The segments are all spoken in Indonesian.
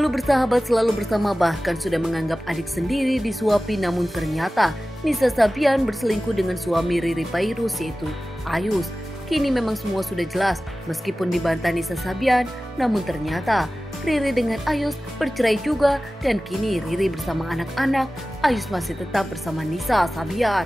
bersahabat selalu bersama bahkan sudah menganggap adik sendiri disuapi namun ternyata Nisa Sabian berselingkuh dengan suami Riri Pairus yaitu Ayus. Kini memang semua sudah jelas meskipun dibantah Nisa Sabian namun ternyata Riri dengan Ayus bercerai juga dan kini Riri bersama anak-anak Ayus masih tetap bersama Nisa Sabian.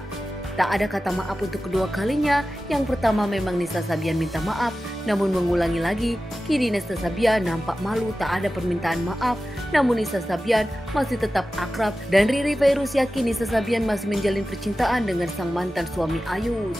Tak ada kata maaf untuk kedua kalinya. Yang pertama memang Nisa Sabian minta maaf, namun mengulangi lagi, kini Nisa Sabian nampak malu tak ada permintaan maaf. Namun Nisa Sabian masih tetap akrab dan Riri Virus yakin Nisa Sabian masih menjalin percintaan dengan sang mantan suami Ayus.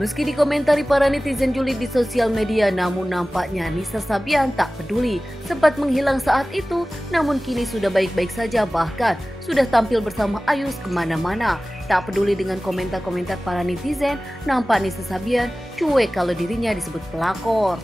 Meski dikomentari para netizen julid di sosial media, namun nampaknya Nisa Sabian tak peduli. Sempat menghilang saat itu, namun kini sudah baik-baik saja bahkan sudah tampil bersama Ayus ke mana-mana. Tak peduli dengan komentar-komentar para netizen, nampak Nisa Sabian cuek kalau dirinya disebut pelakor.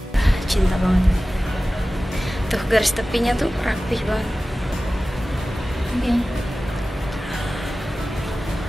Cinta banget. Tuh garis tepinya tuh rapih banget. Oke. Okay.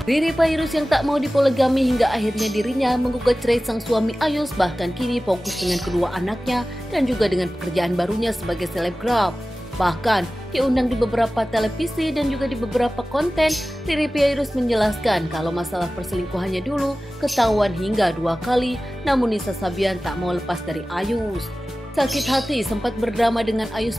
Riri Pairus yang tak mau dipoligami hingga akhirnya dirinya menggugat cerai sang suami Ayus bahkan kini fokus dengan kedua anaknya dan juga dengan pekerjaan barunya sebagai selebgram. Bahkan diundang di beberapa televisi dan juga di beberapa konten, Riri Pairus menjelaskan kalau masalah perselingkuhannya dulu ketahuan hingga dua kali, namun Nisa Sabian tak mau lepas dari Ayus. Sakit hati sempat berdrama dengan Ayus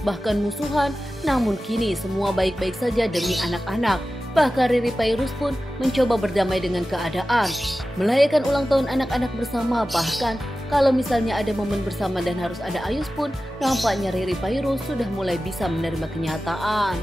bahkan musuhan, namun kini semua baik-baik saja demi anak-anak. Bahkan Riri Pairus pun mencoba berdamai dengan keadaan. Melayakan ulang tahun anak-anak bersama bahkan kalau misalnya ada momen bersama dan harus ada Ayus pun nampaknya Riri Pairus sudah mulai bisa menerima kenyataan.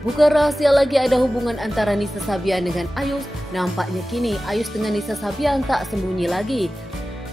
Bukan rahasia lagi ada hubungan antara Nisa Sabian dengan Ayus, nampaknya kini Ayus dengan Nisa Sabian tak sembunyi lagi.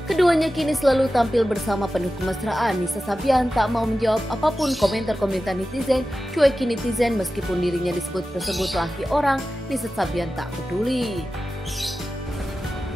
Keduanya kini selalu tampil bersama penuh kemesraan. Nisa Sabian tak mau menjawab apa pun komentar-komentar netizen, cuekin netizen meskipun dirinya disebut tersebut laki orang, Nisa Sabian tak peduli.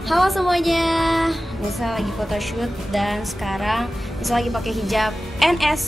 Halo semuanya, Nisa lagi photoshoot dan sekarang Nisa lagi pakai hijab NS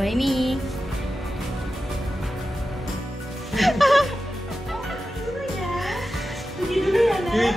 by me.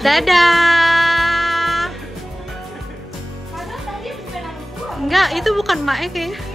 Dadah. Enggak, itu bukan Mae kayaknya.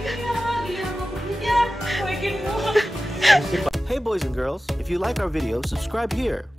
Hey boys and girls, if you like our videos, subscribe here.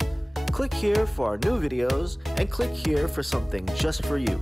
Click here for our new videos and click here for something just for you.